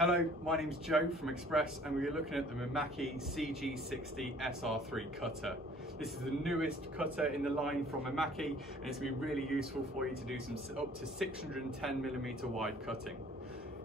Hello, my name's Joe from Xpres and we're looking at the Mimaki CG60 SR3 cutter. This is the newest cutter in the line from Mimaki and it's going to be really useful for you to do some up to 610 millimeter wide cutting.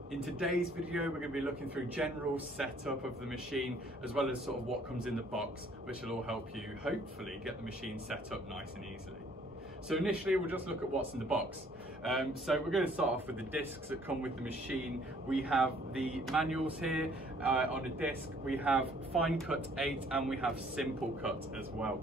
In today's video we're going to be looking through general setup of the machine as well as sort of what comes in the box which will all help you hopefully get the machine set up nice and easily. So initially we'll just look at what's in the box. Um, so we're going to start off with the discs that come with the machine. We have the manuals here uh, on a disc. We have Fine Cut 8 and we have Simple Cut as well.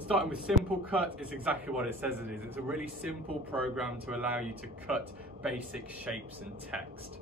Starting with Simple Cut, it's exactly what it says it is. It's a really simple program to allow you to cut basic shapes and text.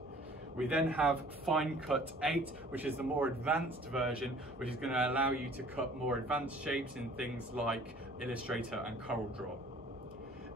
We then have Fine Cut 8, which is the more advanced version, which is going to allow you to cut more advanced shapes in things like Illustrator and CorelDRAW.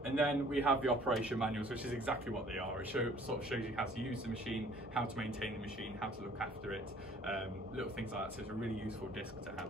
And then we have the operation manuals, which is exactly what they are. It show, sort of shows you how to use the machine, how to maintain the machine, how to look after it, um, little things like that. So it's a really useful disc to have.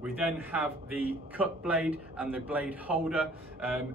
We then have the cut blade and the blade holder. Um,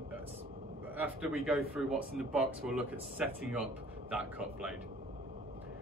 after we go through what's in the box, we'll look at setting up that cut blade.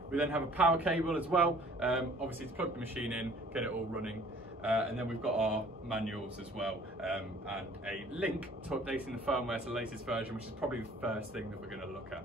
We then have a power cable as well, um, obviously to plug the machine in, get it all running. Uh, and then we've got our manuals as well um, and a link to updating the firmware to the latest version, which is probably the first thing that we're going to look at.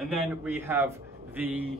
And then we have the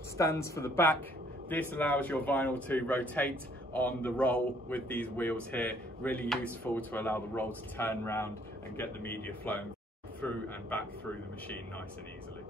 stands for the back. This allows your vinyl to rotate on the roll with these wheels here. Really useful to allow the roll to turn around and get the media flowing through and back through the machine nice and easily.